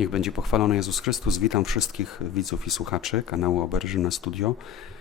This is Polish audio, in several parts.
Niech będzie pochwalony Jezus Chrystus. Witam wszystkich widzów i słuchaczy kanału Oberżyna Studio.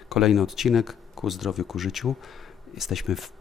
Kolejny odcinek ku zdrowiu, ku życiu. Jesteśmy w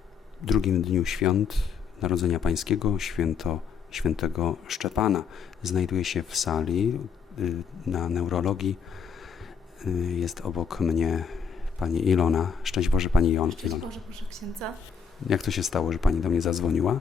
drugim dniu świąt Narodzenia Pańskiego, święto świętego Szczepana. Znajduję się w sali y, na neurologii. Y, Jest obok mnie pani Ilona. Szczęść Boże, pani Jon- Szczęść Ilona. Boże, proszę księdza. Jak to się stało, że pani do mnie zadzwoniła?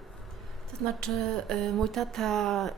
To znaczy, y, mój tata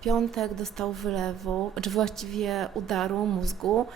piątek dostał wylewu, czy właściwie udaru mózgu,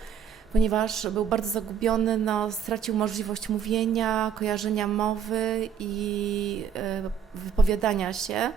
ponieważ był bardzo zagubiony, no, stracił możliwość mówienia, kojarzenia mowy i y, wypowiadania się.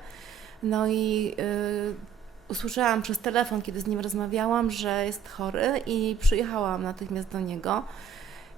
No i y, usłyszałam przez telefon, kiedy z nim rozmawiałam, że jest chory i przyjechałam natychmiast do niego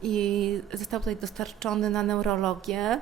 i został tutaj dostarczony na neurologię.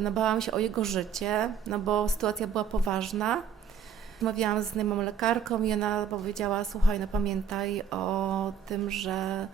No bałam się o jego życie, no bo sytuacja była poważna. Rozmawiałam z znajomą lekarką i ona powiedziała, słuchaj, no pamiętaj o tym, że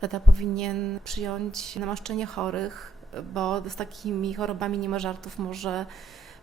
tata powinien przyjąć namaszczenie chorych, bo z takimi chorobami nie ma żartów, może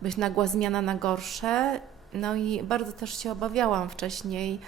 być nagła zmiana na gorsze. No i bardzo też się obawiałam wcześniej,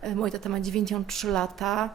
e, mój tata ma 93 lata,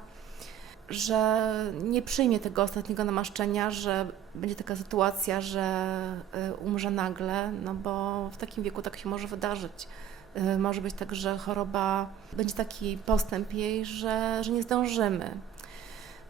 że nie przyjmie tego ostatniego namaszczenia, że będzie taka sytuacja, że y, umrze nagle, no bo w takim wieku tak się może wydarzyć. Y, Może być tak, że choroba będzie taki postęp jej, że, że nie zdążymy.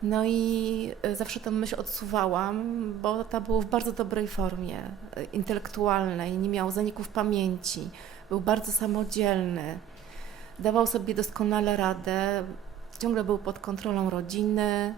No i y, zawsze tę myśl odsuwałam, bo tata był w bardzo dobrej formie y, intelektualnej, nie miał zaników pamięci, był bardzo samodzielny, dawał sobie doskonale radę, ciągle był pod kontrolą rodziny.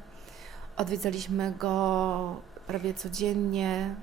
Odwiedzaliśmy go prawie codziennie.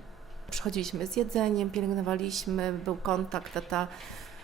Przychodziliśmy z jedzeniem, pielęgnowaliśmy, był kontakt. Tata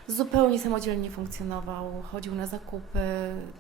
zupełnie samodzielnie funkcjonował, chodził na zakupy,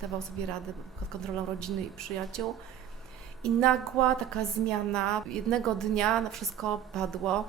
dawał sobie radę pod kontrolą rodziny i przyjaciół. I nagła taka zmiana, jednego dnia na wszystko padło,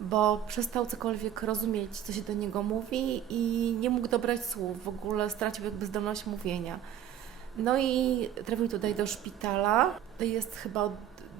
bo przestał cokolwiek rozumieć, co się do niego mówi i nie mógł dobrać słów, w ogóle stracił jakby zdolność mówienia. No i trafił tutaj do szpitala. To jest chyba od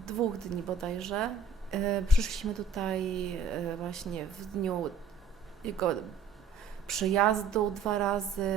dwóch dni bodajże. E, Przyszliśmy tutaj e, właśnie w dniu jego przyjazdu dwa razy,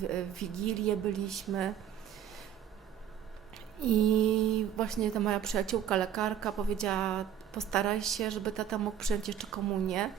w Wigilię byliśmy. I właśnie ta moja przyjaciółka, lekarka powiedziała, postaraj się, żeby tata mógł przyjąć jeszcze komunię,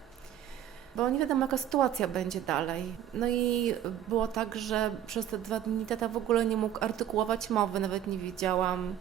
bo nie wiadomo jaka sytuacja będzie dalej. No i było tak, że przez te dwa dni tata w ogóle nie mógł artykułować mowy, nawet nie wiedziałam,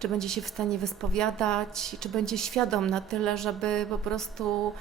czy będzie się w stanie wyspowiadać, czy będzie świadom na tyle, żeby po prostu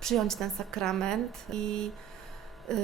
przyjąć ten sakrament. I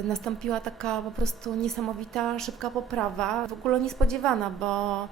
nastąpiła taka po prostu niesamowita, szybka poprawa, w ogóle niespodziewana, bo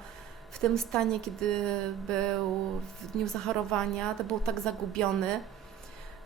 w tym stanie, kiedy był w dniu zachorowania, to był tak zagubiony,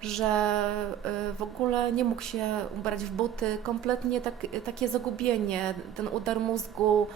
że y, w ogóle nie mógł się ubrać w buty, kompletnie tak, takie zagubienie, ten udar mózgu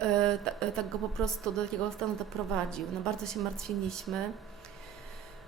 y, ta- tak go po prostu do takiego stanu doprowadził. No bardzo się martwiliśmy.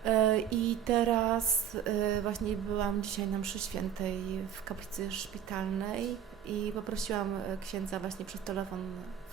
Y, I teraz y, właśnie byłam dzisiaj na mszy świętej w kaplicy szpitalnej i poprosiłam y, księdza właśnie przez telefon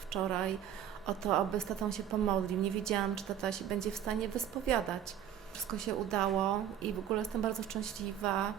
wczoraj o to, aby z tatą się pomodlił. Nie wiedziałam, czy tata się będzie w stanie wyspowiadać. Wszystko się udało i w ogóle jestem bardzo szczęśliwa,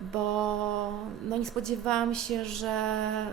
bo no nie spodziewałam się, że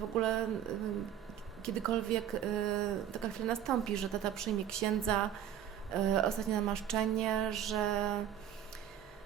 w ogóle kiedykolwiek taka chwila nastąpi, że tata przyjmie księdza, ostatnie namaszczenie, że,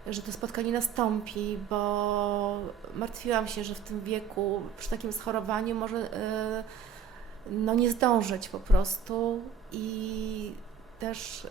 że to spotkanie nastąpi, bo martwiłam się, że w tym wieku, przy takim schorowaniu może y, no nie zdążyć po prostu i też y,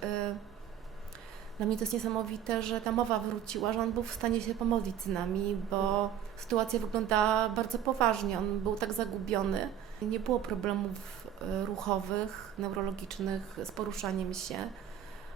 dla mnie to jest niesamowite, że ta mowa wróciła, że on był w stanie się pomodlić z nami, bo sytuacja wyglądała bardzo poważnie. On był tak zagubiony. Nie było problemów ruchowych, neurologicznych z poruszaniem się,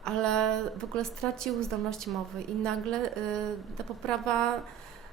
ale w ogóle stracił zdolność mowy i nagle y, ta poprawa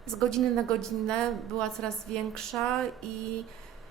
z godziny na godzinę była coraz większa i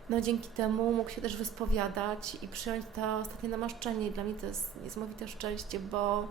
no dzięki temu mógł się też wyspowiadać i przyjąć to ostatnie namaszczenie. I dla mnie to jest niesamowite szczęście, bo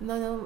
no, no,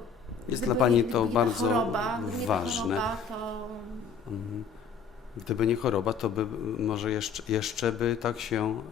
Jest dla pani nie- to bardzo choroba, ważne. Choroba, to Mhm. Gdyby nie choroba, to by może jeszcze, jeszcze by tak się y,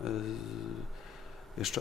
jeszcze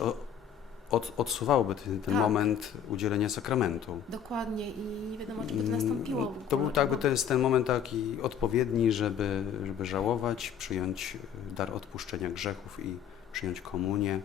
od, odsuwałoby ten, ten Tak. moment udzielenia sakramentu. Dokładnie i nie wiadomo, czy to by Mm, nastąpiło. w To był tak, bo- to jest ten moment taki odpowiedni, żeby, żeby żałować, przyjąć y, dar odpuszczenia grzechów i przyjąć komunię.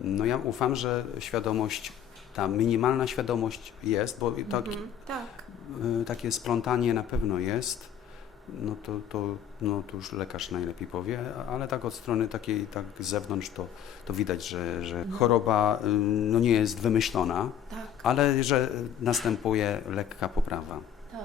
No ja ufam, że świadomość, ta minimalna świadomość jest, bo tak, Mhm, tak. y, takie splątanie na pewno jest. No to, to, no to już lekarz najlepiej powie, ale tak od strony takiej, tak z zewnątrz to, to widać, że, że Mhm. choroba no nie jest wymyślona, Tak, ale że następuje lekka poprawa. tak.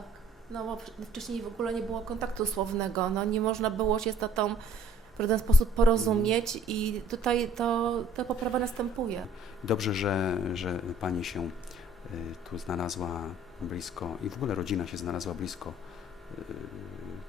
No bo wcz- wcześniej w ogóle nie było kontaktu słownego, no nie można było się z tatą w żaden sposób porozumieć i tutaj to, ta poprawa następuje. Dobrze, że, że pani się y, tu znalazła blisko i w ogóle rodzina się znalazła blisko y,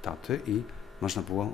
taty i można było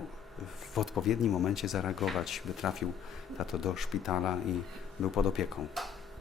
w odpowiednim momencie zareagować, by trafił tato do szpitala i był pod opieką.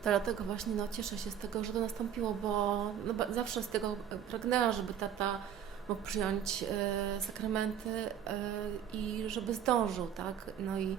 Dlatego właśnie no, cieszę się z tego, że to nastąpiło, bo no, zawsze z tego pragnęłam, żeby tata mógł przyjąć e, sakramenty e, i żeby zdążył, tak? No i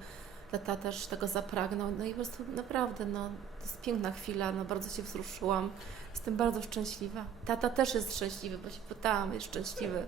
tata też tego zapragnął. No i po prostu naprawdę, no, to jest piękna chwila, no bardzo się wzruszyłam. Jestem bardzo szczęśliwa. Tata też jest szczęśliwy, bo się pytałam, jest szczęśliwy.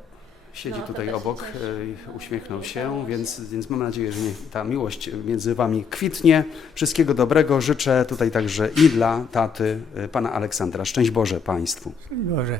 Siedzi No, tutaj obok, cieszy. No, uśmiechnął się, więc, więc mam nadzieję, że niech ta miłość między Wami kwitnie. Wszystkiego dobrego życzę tutaj także i dla taty y, pana Aleksandra. Szczęść Boże Państwu. Boże.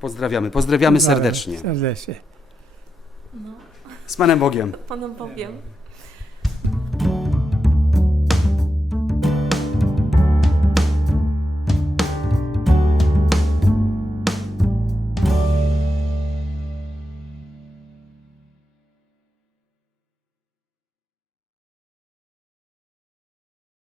Pozdrawiamy, pozdrawiamy serdecznie. Serdecznie. No, Z Panem Bogiem. Panem Bogiem.